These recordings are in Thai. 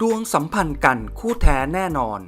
ดวงสัมพันธ์กันคู่แท้แน่นอน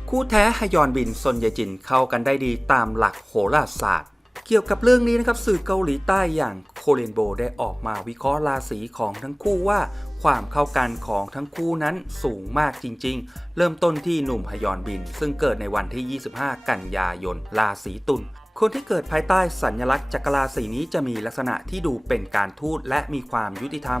คู่แท้ฮยอนบินซนเยจินเข้ากันได้ดีตามหลักโหราศาสตร์ เกี่ยวกับเรื่องนี้นะครับสื่อเกาหลีใต้อย่างโคเรนโบได้ออกมาวิเคราะห์ราศีของทั้งคู่ว่าความเข้ากันของทั้งคู่นั้นสูงมากจริง ๆ เริ่มต้นที่หนุ่มฮยอนบิน ซึ่งเกิดในวันที่ 25 กันยายน ราศีตุล คนที่เกิดภายใต้สัญลักษณ์จักรราศีนี้จะมีลักษณะที่ดูเป็นการทูตและมีความยุติธรรม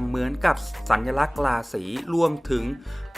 เหมือนกับสัญลักษณ์ราศีรวมถึง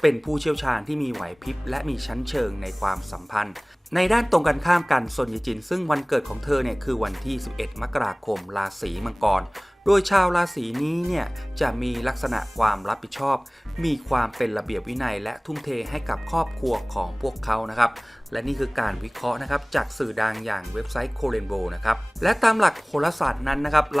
เป็นผู้เชี่ยวชาญที่มีไหวพริบและมีชั้นเชิงในความสัมพันธ์ ในด้านตรงกันข้ามกันซนยจิน ซึ่งวันเกิดของเธอเนี่ยคือวันที่ 11 มกราคม ราศีมังกร โดยชาวราศีนี้เนี่ยจะมีลักษณะความรับผิดชอบ มีความเป็นระเบียบวินัย และทุ่มเทให้กับครอบครัวของพวกเขานะครับ และนี่คือการวิเคราะห์นะครับจากสื่อดังอย่างเว็บไซต์โคเรนโบนะครับ และตามหลักโหราศาสตร์นั้นนะครับ ร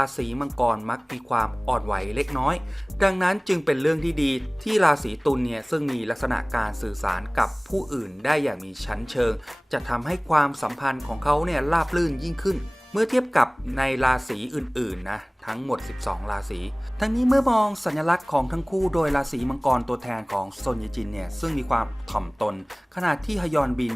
าศีมังกรมักมีความอ่อนไหวเล็กน้อย ดังนั้นจึงเป็นเรื่องที่ดีที่ราศีตุลเนี่ยซึ่งมีลักษณะการสื่อสารกับผู้อื่นได้อย่างมีชั้นเชิงจะทำให้ความสัมพันธ์ของเขาเนี่ยราบรื่นยิ่งขึ้น เมื่อเทียบกับในราศีอื่นๆนะทั้งหมด 12 ราศี ทั้งนี้เมื่อมองสัญลักษณ์ของทั้งคู่โดยราศีมังกรตัวแทนของโซนยจินเนี่ยซึ่งมีความถ่อมตน ขณะที่ฮยอนบิน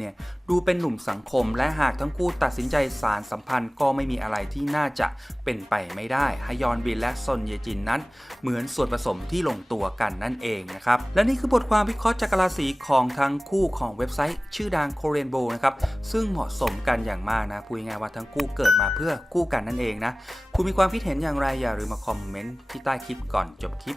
เนี่ย ดูเป็นหนุ่มสังคม และหากทั้งคู่ตัดสินใจสารสัมพันธ์ก็ไม่มีอะไรที่น่าจะเป็นไปไม่ได้ฮยอนบินและซนเยจินนั้น เหมือนส่วนผสมที่ลงตัวกันนั่นเองนะครับ และนี่คือบทความวิเคราะห์จักรราศีของทั้งคู่ของเว็บไซต์ ชื่อดังโคเรนโบนะครับซึ่งเหมาะสมกันอย่างมากนะพูดง่ายว่าทั้งคู่เกิดมาเพื่อคู่กันนั่นเองนะคุณมีความคิดเห็นอย่างไรอย่าลืมมาคอมเมนต์ที่ใต้คลิปก่อนจบคลิป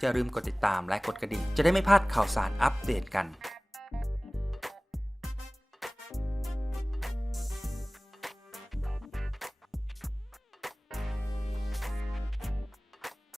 อย่าลืมกดติดตามและกดกระดิ่งจะได้ไม่พลาดข่าวสารอัปเดตกัน